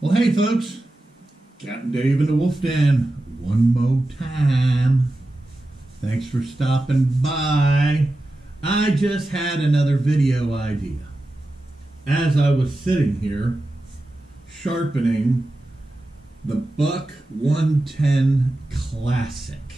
Well, hey, folks. Captain Dave and the Wolf Den, one more time. Thanks for stopping by. I just had another video idea. As I was sitting here sharpening the Buck 110 Classic,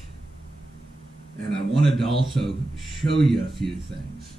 and I wanted to also show you a few things.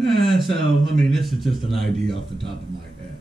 Eh, so, I mean, this is just an idea off the top of my head.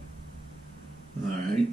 All right.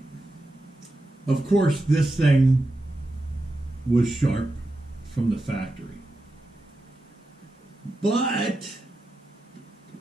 Of course, this thing was sharp from the factory. But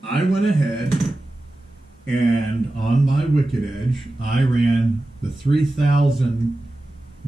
I went ahead and on my wicked edge, I ran the 3000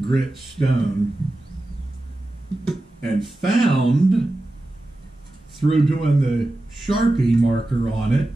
grit stone and found through doing the Sharpie marker on it,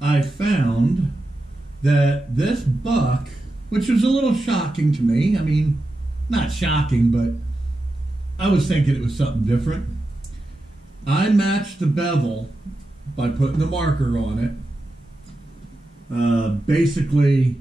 I found that this buck, which was a little shocking to me, I mean, not shocking, but I was thinking it was something different. I matched the bevel by putting the marker on it. Uh, basically,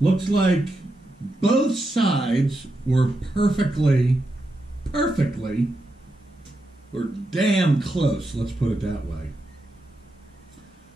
looks like both sides were perfectly, perfectly, or damn close, let's put it that way,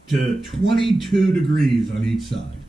to 22 degrees on each side.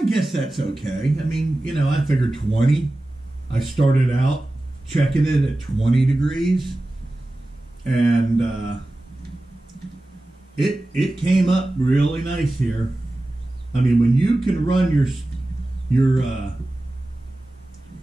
I guess that's okay. I mean, you know, I figured 20. I started out checking it at 20 degrees, and uh, it it came up really nice here. I mean, when you can run your your uh,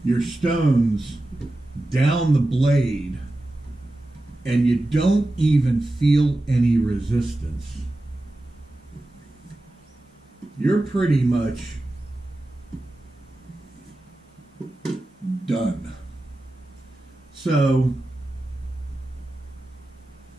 your stones down the blade, and you don't even feel any resistance, you're pretty much done. So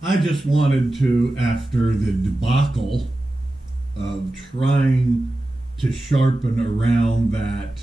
I just wanted to, after the debacle of trying to sharpen around that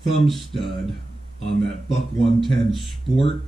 thumb stud on that Buck 110 Sport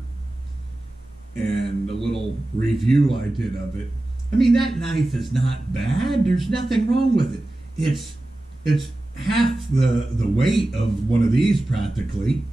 and a little review I did of it. I mean that knife is not bad. There's nothing wrong with it. It's it's half the the weight of one of these practically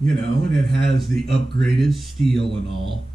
you know, and it has the upgraded steel and all.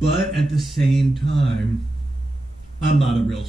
But at the same time, I'm not a real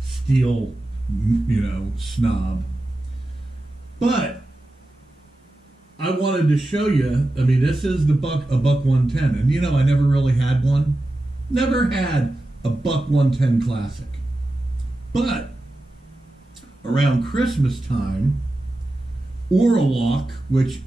steel, you know, snob. But I wanted to show you. I mean, this is the buck a buck 110, and you know, I never really had one. Never had a buck 110 classic. But around Christmas time, Oralwalk, which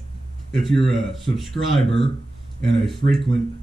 if you're a subscriber and a frequent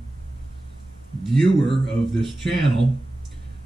viewer of this channel,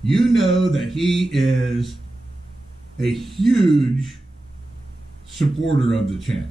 you know that he is a huge supporter of the channel.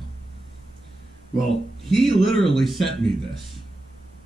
Well, he literally sent me this,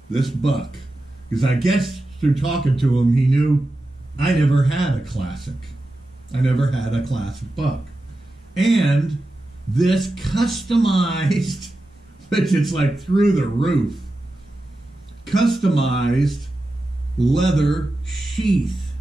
this buck, because I guess through talking to him, he knew I never had a classic. I never had a classic buck. And this customized which it's like through the roof. Customized leather sheath.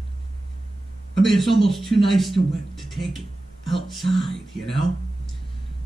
I mean, it's almost too nice to to take it outside, you know.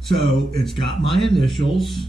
So it's got my initials,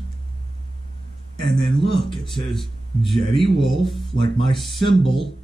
and then look, it says Jetty Wolf, like my symbol,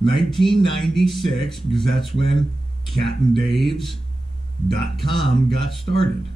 1996, because that's when CaptainDaves.com got started.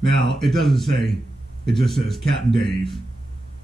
Now, it doesn't say it just says Captain Dave.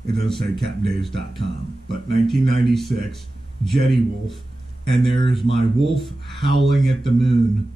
It doesn't say CaptainDaves.com. But 1996, Jetty Wolf. And there's my wolf howling at the moon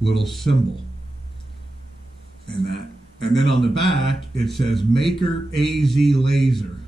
little symbol. And that. And then on the back, it says Maker AZ Laser.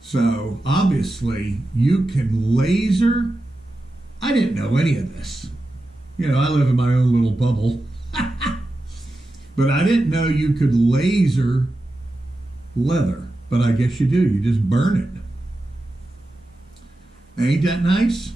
So obviously, you can laser. I didn't know any of this. You know, I live in my own little bubble. But I didn't know you could laser leather. But I guess you do. You just burn it. Ain't that nice?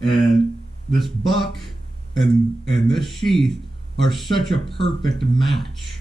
And this buck and and this sheath are such a perfect match.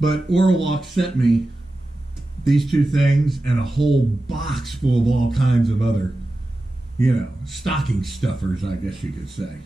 But Oralwalk sent me these two things and a whole box full of all kinds of other, you know, stocking stuffers, I guess you could say.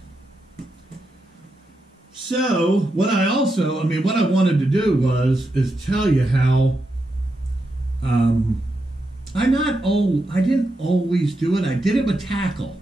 So, what I also, I mean, what I wanted to do was is tell you how um, I not oh I didn't always do it. I did it with tackle,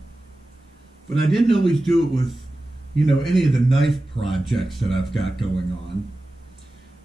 but I didn't always do it with you know any of the knife projects that I've got going on.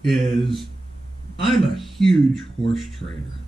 Is I'm a huge horse trader,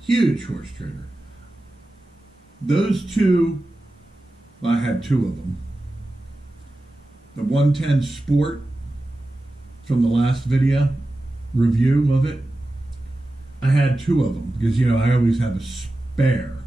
huge horse trader. Those two, well, I had two of them. The 110 Sport from the last video review of it I had two of them because you know I always have a spare,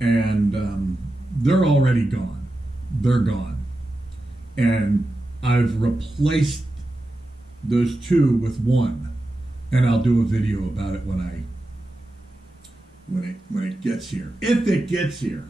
and um, they're already gone. They're gone, and I've replaced those two with one, and I'll do a video about it when I when it when it gets here. If it gets here.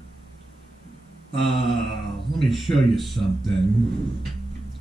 Uh, let me show you something.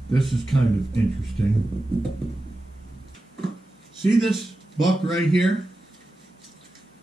This is kind of interesting. See this buck right here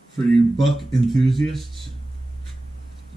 for you buck enthusiasts.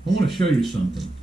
I want to show you something.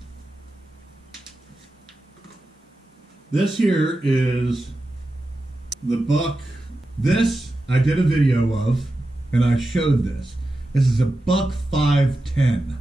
This here is the buck. This I did a video of, and I showed this. This is a buck 510.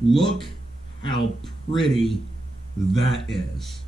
Look how pretty that is.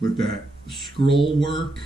With that scroll work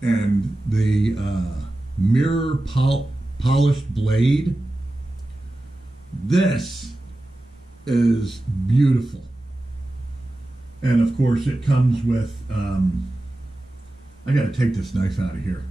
and the uh, mirror pol- polished blade. This is beautiful. And of course, it comes with. Um, I got to take this knife out of here.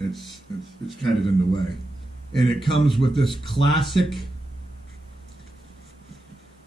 It's, it's it's kind of in the way, and it comes with this classic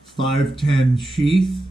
510 sheath,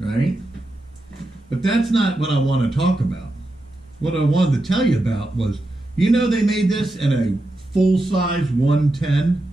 right? But that's not what I want to talk about. What I wanted to tell you about was, you know, they made this in a full size 110,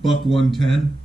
buck 110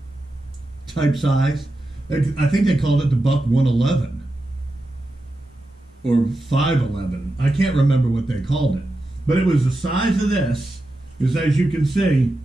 type size. I think they called it the buck 111 or 511. I can't remember what they called it, but it was the size of this. Is as you can see,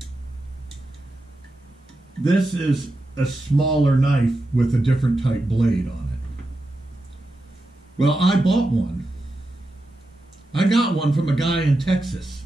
this is a smaller knife with a different type blade on it. Well, I bought one I got one from a guy in Texas.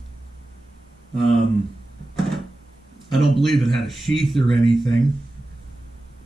Um, I don't believe it had a sheath or anything.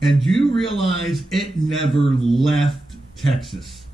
And you realize it never left Texas.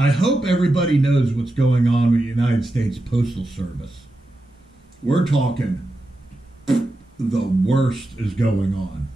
I hope everybody knows what's going on with the United States Postal Service. We're talking the worst is going on.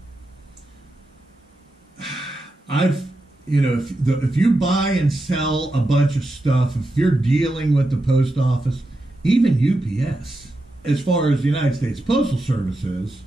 I've you know, if the, if you buy and sell a bunch of stuff, if you're dealing with the post office, even UPS, as far as the United States Postal Service is,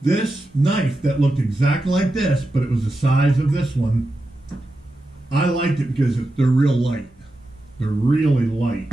this knife that looked exactly like this, but it was the size of this one, I liked it because they're real light. They're really light.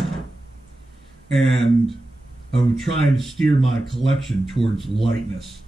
And I'm trying to steer my collection towards lightness.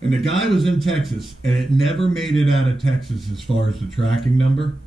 And the guy was in Texas, and it never made it out of Texas as far as the tracking number.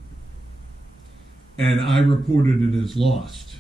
And I reported it as lost.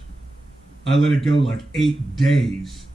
I let it go like eight days.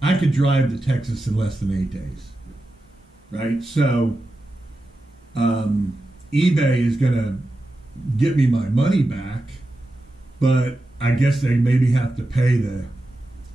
I could drive to Texas in less than eight days. Right? So, um, eBay is going to get me my money back, but I guess they maybe have to pay the,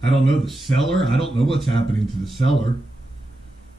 I don't know, the seller. I don't know what's happening to the seller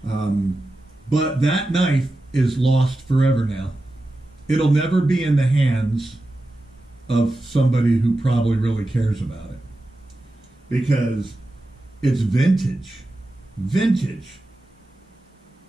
um, but that knife is lost forever now. It'll never be in the hands of somebody who probably really cares about it because it's vintage. Vintage.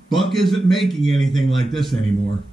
Buck isn't making anything like this anymore.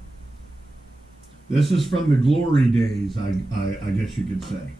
This is from the glory days, I, I, I guess you could say.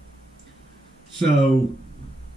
So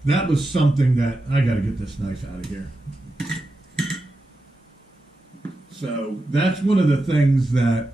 that was something that I got to get this knife out of here. So that's one of the things that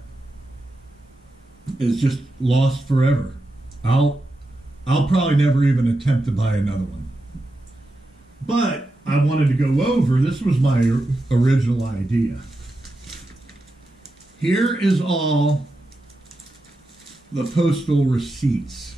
is just lost forever. I'll I'll probably never even attempt to buy another one. But I wanted to go over. This was my original idea. Here is all the postal receipts.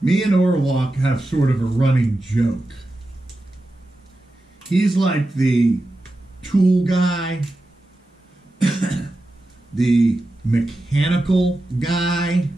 Me and Orwalk have sort of a running joke he's like the tool guy, the mechanical guy,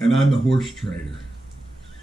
and I'm the horse trader.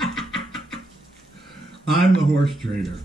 I'm the horse trader.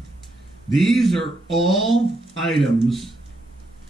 These are all items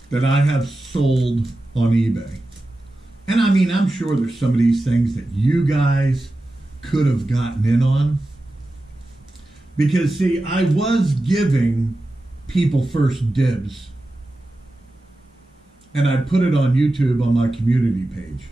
that I have sold on eBay. And I mean, I'm sure there's some of these things that you guys could have gotten in on. Because, see, I was giving people first dibs. And I put it on YouTube on my community page.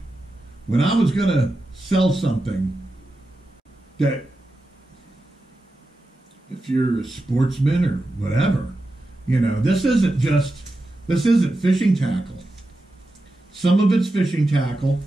When I was going to sell something that, if you're a sportsman or whatever, you know, this isn't just, this isn't fishing tackle. Some of it's fishing tackle.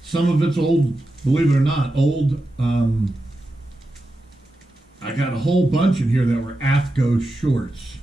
Some of it's old, believe it or not, old um, I got a whole bunch in here that were AFTCO shorts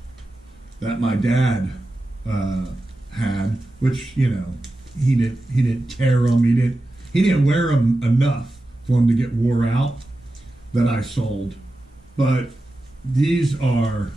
that my dad uh, had, which you know he didn't he didn't tear them. He didn't he didn't wear them enough for them to get wore out that I sold. But these are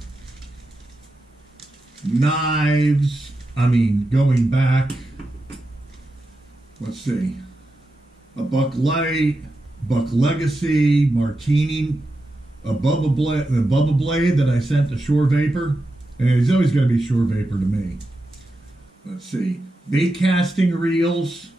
knives. I mean, going back. Let's see, a Buck Light, Buck Legacy, Marttiini a Bubba Blade, the Bubba Blade that I sent to Shore Vapor, and he's always going to be Shore Vapor to me. Let's see, bait casting reels,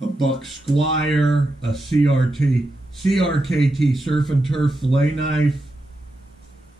a Buck Squire, a CRT, CRKT Surf and Turf fillet knife,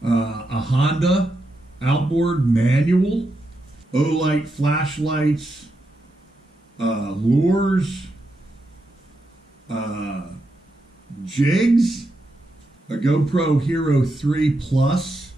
uh, a Honda outboard manual, Olight flashlights, uh, lures, uh, jigs a GoPro Hero 3 Plus,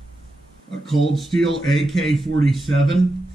a Cold Steel AK 47.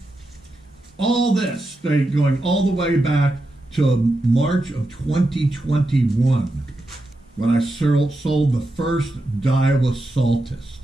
All this going all the way back to March of 2021 when I sold the first Daiwa Saltist.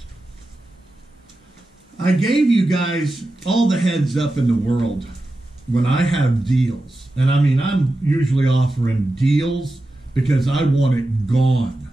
I gave you guys all the heads up in the world when I have deals. And I mean, I'm usually offering deals because I want it gone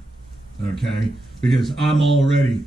okay? Because I'm already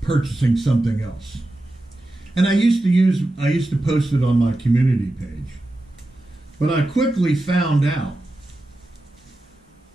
purchasing something else. And I used to use, I used to post it on my community page. But I quickly found out,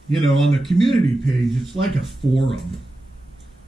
you know, on the community page, it's like a forum.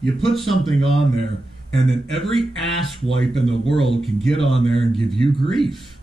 You put something on there, and then every asswipe in the world can get on there and give you grief.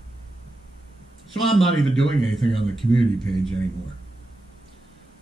So I'm not even doing anything on the community page anymore.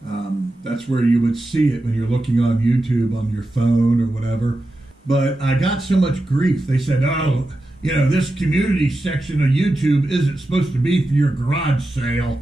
Um, that's where you would see it when you're looking on YouTube on your phone or whatever. But I got so much grief. They said, oh, you know, this community section of YouTube isn't supposed to be for your garage sale.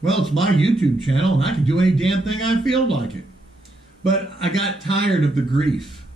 Well, it's my YouTube channel and I can do any damn thing I feel like it. But I got tired of the grief.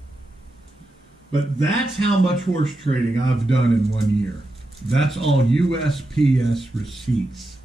But that's how much horse trading I've done in one year. That's all USPS receipts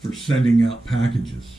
for sending out packages.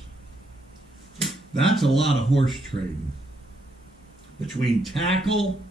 That's a lot of horse trading. Between tackle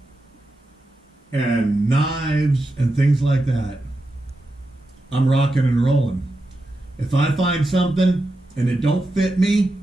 and knives and things like that, I'm rocking and rolling. If I find something and it don't fit me,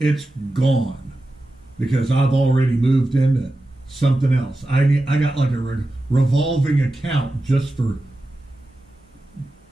it's gone because I've already moved into something else. I I got like a re- revolving account just for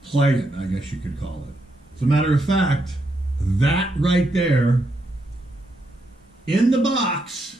playing, I guess you could call it. As a matter of fact, that right there in the box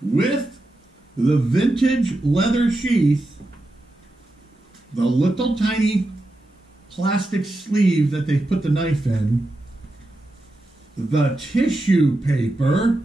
with the vintage leather sheath, the little tiny plastic sleeve that they put the knife in, the tissue paper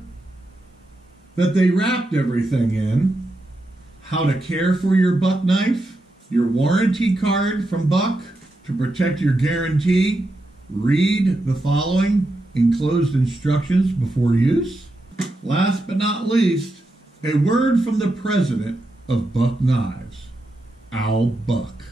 that they wrapped everything in, how to care for your buck knife, your warranty card from Buck, to protect your guarantee, read the following enclosed instructions before use. Last but not least, a word from the president of Buck Knives, Al Buck.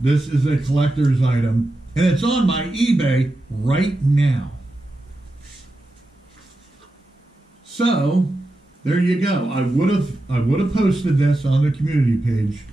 This is a collector's item, and it's on my eBay right now. So, there you go. I would have I would have posted this on the community page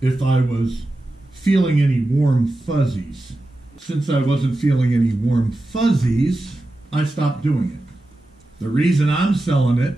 if I was feeling any warm fuzzies. Since I wasn't feeling any warm fuzzies, I stopped doing it. The reason I'm selling it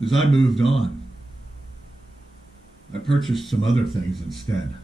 is I moved on. I purchased some other things instead.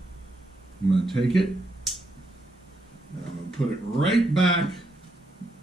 I'm going to take it and I'm going to put it right back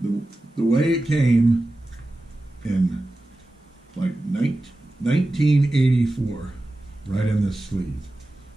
the, the way it came in like 19, 1984, right in this sleeve.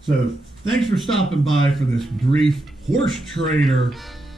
So thanks for stopping by for this brief horse trader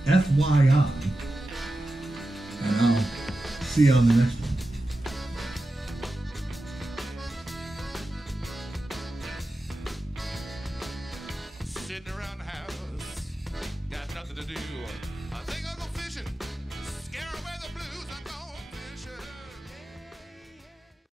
FYI. And I'll see you on the next one.